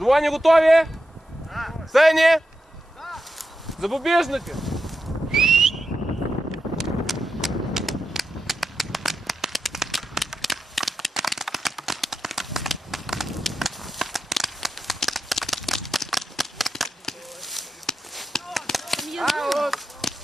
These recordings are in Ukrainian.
Червоні готові? Сині? Запобіжники?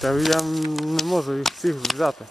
Та я не можу їх всіх взяти.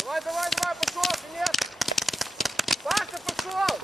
Давай, давай, давай, пошел, нет! Паша, пошел!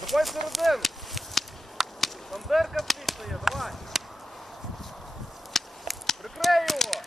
Заходь середину. Дирка отлично є, давай. Прикрий його.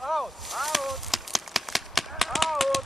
Аут, аут. Аут.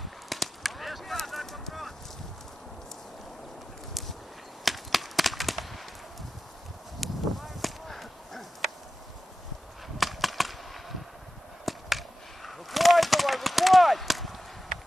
Виходь давай, виходь!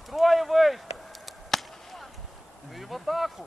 Троє вийшли. Ти в атаку.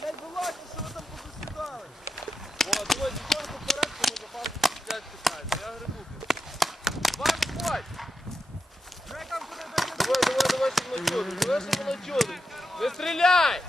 Блять, вилазьте, що ви там позасідали. О, давай, тихонько вперед, тому запас блядь, питається. Я грибу. Давай, виходь! Давай, давай, давай, щоб на чудо. Давай, щоб на чудо. Не стріляй!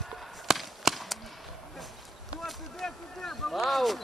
Аут!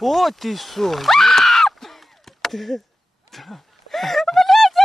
О, ти що? Як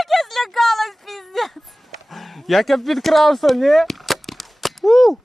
я злякалась, піздець. Як я підкрався, ні? У!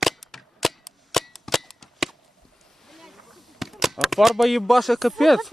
А фарба їбаша капець.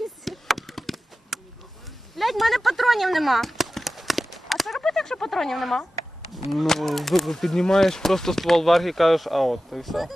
Блять, в мене патронів нема. А що робити, якщо патронів нема? Ну, ви- піднімаєш просто ствол вверх і кажеш, а от, і все.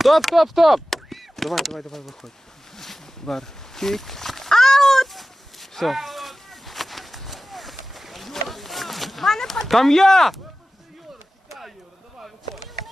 Стоп, стоп, стоп! Давай, давай, давай, виходь. Вверх. Чик. Аут! Все. В мене патронів. Там я!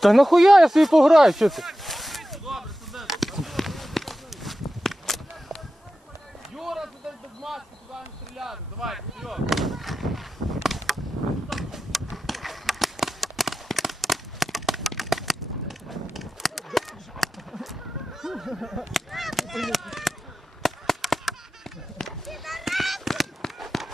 Та нахуя я собі пограю, що ти?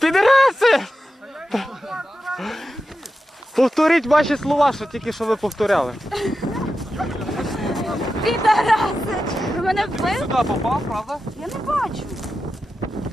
Підераси! Повторіть ваші слова, що тільки що ви повторяли. Підараси! Ви мене вбили? Сюди попав, правда? Я не бачу.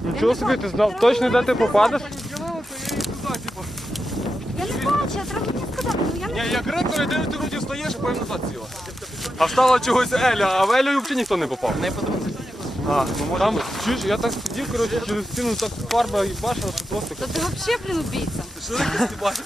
Нічого собі, ти знав точно де ти попадеш? Я її типу. Я не бачу, я треба мені сказати. Ну, я не... Ні, як ритор, іди, ти вроді встаєш, а потім назад сіла. А встала чогось Еля, а в Елю взагалі ніхто не попав. Не А, ну там, чуєш, я так сидів, коротше, через стіну так фарба їбашила, що просто Та ти взагалі, блін, убійця. Що таке стібаєш?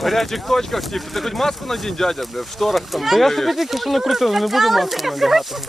В гарячих точках, типу, ти хоч маску надінь, дядя, бля, в шторах там. Та я собі тільки що накрутив, не буду маску надягати з.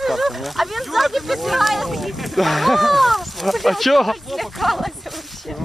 А він ззаді підбігає такий. А чого? Злякалася взагалі.